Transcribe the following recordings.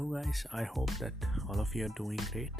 Hello, guys. I hope that all of you are doing great.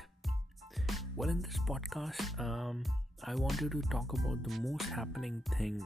Well, in this podcast, um, I wanted to talk about the most happening thing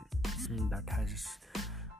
that has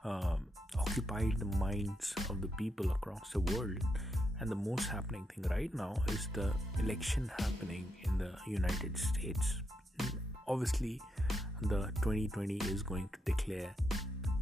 um, occupied the minds of the people across the world. And the most happening thing right now is the election happening in the United States. Obviously, the 2020 is going to declare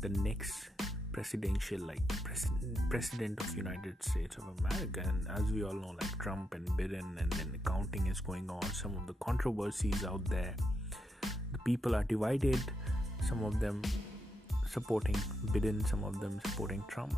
the next presidential like pres- president of united states of america. And as we all know like trump and biden and then the counting is going on. Some of the controversies out there. The people are divided. Some of them supporting biden some of them supporting trump.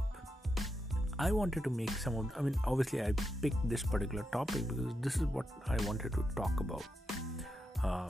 I wanted to make some of i mean obviously i picked this particular topic because this is what i wanted to talk about. Uh,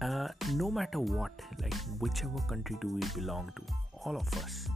uh, no matter what like whichever country do we belong to all of us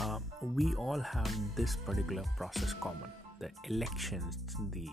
uh, we all have this particular process common. The elections the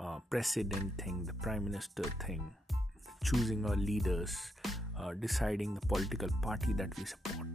uh, president thing the prime minister thing choosing our leaders uh, deciding the political party that we support.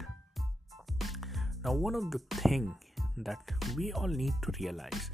Now one of the thing that we all need to realize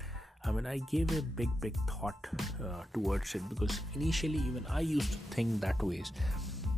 I mean, I gave a big, big thought uh, towards it because initially, even I used to think that ways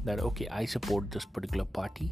that okay, I support this particular party,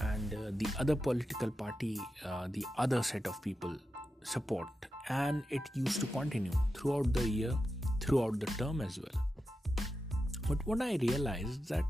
and uh, the other political party, uh, the other set of people support, and it used to continue throughout the year, throughout the term as well. But what I realized is that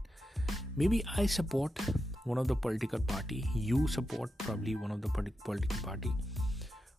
maybe I support one of the political party, you support probably one of the political party,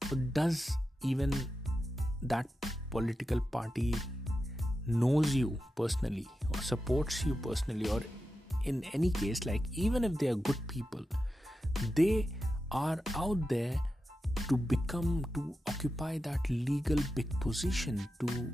but does even that political party knows you personally or supports you personally or in any case like even if they are good people they are out there to become to occupy that legal big position to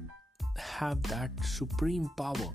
have that supreme power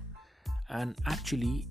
and actually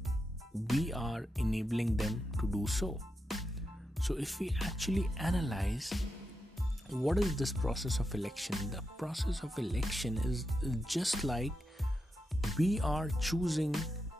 we are enabling them to do so so if we actually analyze what is this process of election? The process of election is just like we are choosing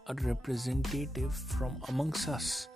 a representative from amongst us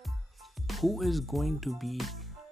who is going to be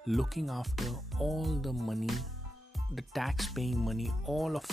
looking after all the money the tax paying money all of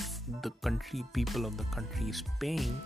the country people of the country is paying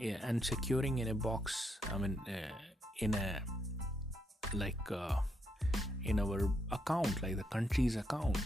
eh, and securing in a box i mean uh, in a like uh, in our account like the country's account.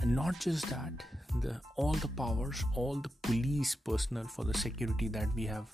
And not just that the all the powers all the police personnel for the security that we have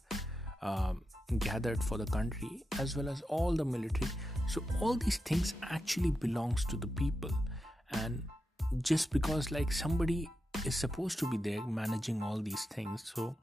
um, gathered for the country as well as all the military. So all these things actually belongs to the people. And just because like somebody is supposed to be there managing all these things so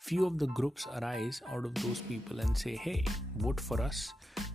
few of the groups arise out of those people and say hey vote for us.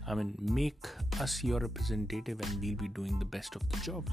I mean make us your representative and we'll be doing the best of the jobs.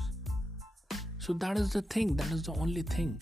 So that is the thing. That is the only thing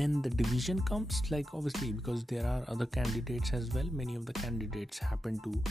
then the division comes like obviously because there are other candidates as well. Many of the candidates happen to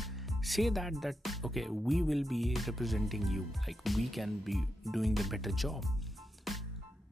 say that that okay we will be representing you. Like we can be doing the better job.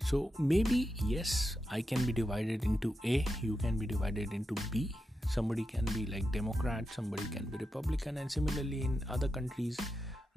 So maybe yes i can be divided into a you can be divided into b. Somebody can be like democrat somebody can be republican and similarly in other countries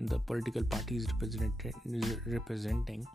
the political parties representing.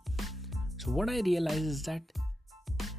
So, what I realize is that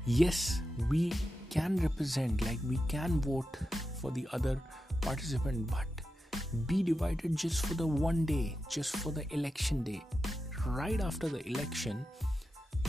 yes, we can represent, like we can vote for the other participant, but be divided just for the one day, just for the election day. Right after the election,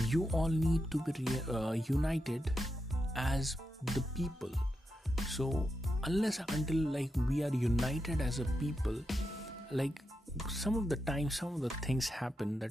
you all need to be re- uh, united as the people. So, unless until like we are united as a people, like some of the time, some of the things happen that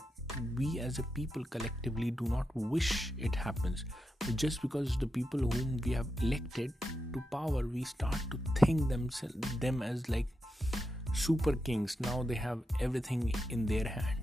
we as a people collectively do not wish it happens. But just because the people whom we have elected to power we start to think themselves them as like super kings. Now they have everything in their hand.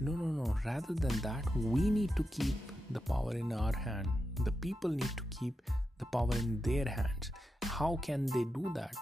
No no no. Rather than that we need to keep the power in our hand. The people need to keep the power in their hands. How can they do that?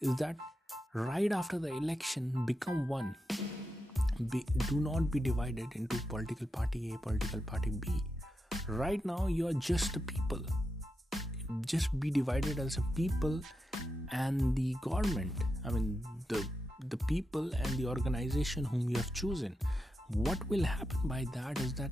Is that right after the election become one be, do not be divided into political party A, political party B. Right now, you are just a people. Just be divided as a people and the government. I mean, the the people and the organization whom you have chosen. What will happen by that is that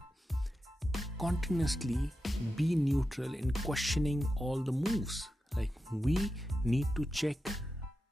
continuously be neutral in questioning all the moves. Like we need to check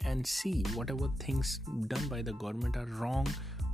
and see whatever things done by the government are wrong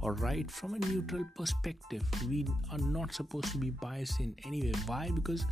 or right from a neutral perspective. We are not supposed to be biased in any way. Why? Because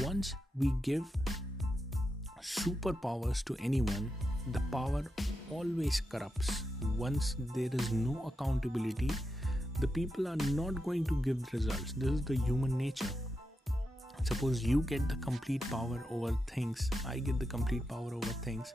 once we give superpowers to anyone, the power always corrupts. Once there is no accountability, the people are not going to give results. This is the human nature. Suppose you get the complete power over things, I get the complete power over things.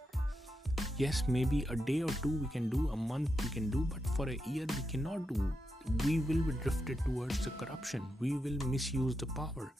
Yes, maybe a day or two we can do, a month we can do, but for a year we cannot do. We will be drifted towards the corruption. We will misuse the power.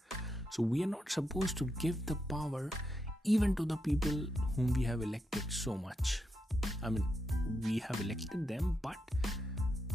So we are not supposed to give the power even to the people whom we have elected so much. I mean, we have elected them, but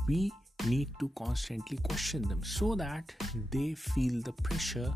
we need to constantly question them so that they feel the pressure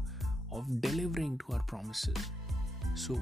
of delivering to our promises. So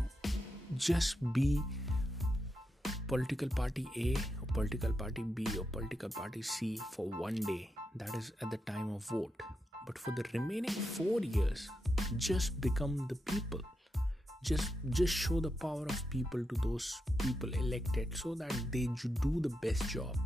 just be political party A or political party B or political party C for one day. That is at the time of vote. But for the remaining four years, just become the people. Just just show the power of people to those people elected so that they do the best job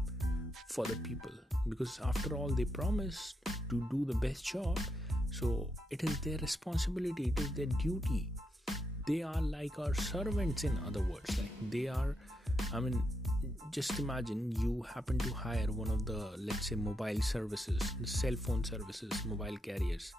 for the people. Because after all, they promised to do the best job so it is their responsibility, it is their duty. They are like our servants, in other words. Like they are, I mean, just imagine you happen to hire one of the, let's say, mobile services, cell phone services, mobile carriers.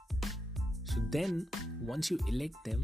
So then, once you elect them,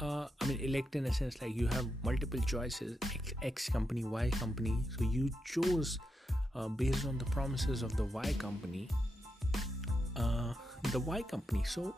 uh, I mean, elect in a sense like you have multiple choices X, X company, Y company. So you chose uh, based on the promises of the Y company. Uh, the Y company. So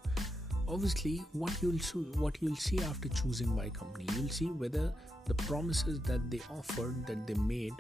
obviously what you'll see, what you'll see after choosing Y company, you'll see whether the promises that they offered that they made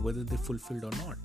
whether they fulfilled or not.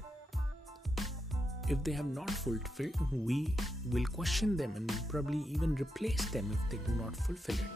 If they have not fulfilled, we will question them and probably even replace them if they do not fulfill it.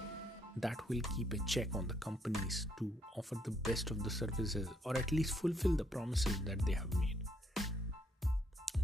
That will keep a check on the companies to offer the best of the services or at least fulfill the promises that they have made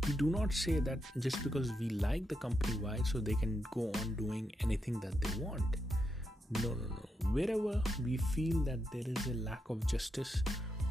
we do not say that just because we like the company Y, so they can go on doing anything that they want. No, no, no. Wherever we feel that there is a lack of justice,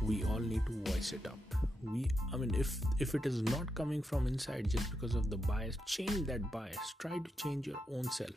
we all need to voice it up. We, I mean, if if it is not coming from inside just because of the bias, change that bias. Try to change your own self.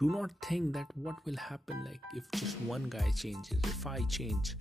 Do not think that what will happen like if just one guy changes, if I change,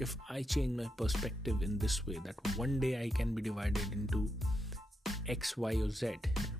if I change my perspective in this way, that one day I can be divided into X, Y, or Z.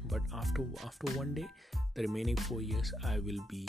But after after one day, the remaining four years, I will be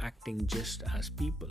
acting just as people.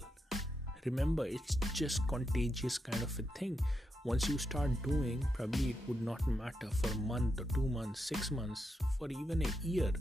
Remember, it's just contagious kind of a thing. Once you start doing, probably it would not matter for a month or two months, six months, for even a year.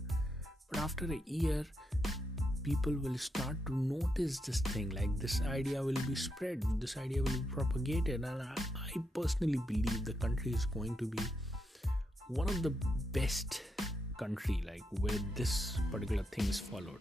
But after a year, people will start to notice this thing like this idea will be spread this idea will be propagated and I, I, personally believe the country is going to be one of the best country like where this particular thing is followed.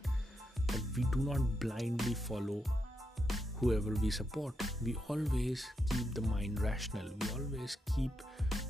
That we do not blindly follow whoever we support. We always keep the mind rational. We always keep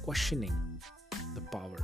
questioning the power.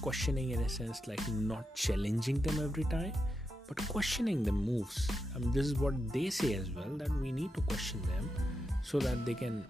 Questioning in a sense like not challenging them every time but questioning the moves. I mean this is what they say as well that we need to question them so that they can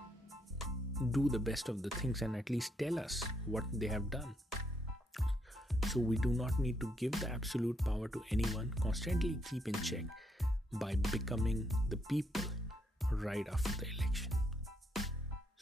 do the best of the things and at least tell us what they have done. So we do not need to give the absolute power to anyone, constantly keep in check by becoming the people right after the election.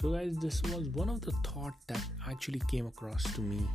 So guys, this was one of the thought that actually came across to me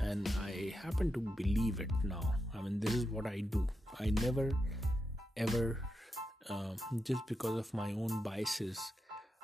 and I happen to believe it now. I mean, this is what I do. I never ever uh, just because of my own biases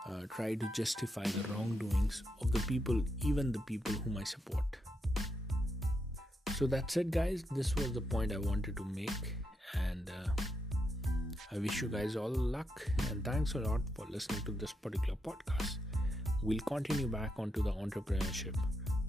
uh, try to justify the wrongdoings of the people, even the people whom I support. So that's it, guys. This was the point I wanted to make, and uh, I wish you guys all luck and thanks a lot for listening to this particular podcast. We'll continue back onto the entrepreneurship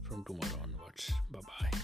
from tomorrow onwards. Bye bye.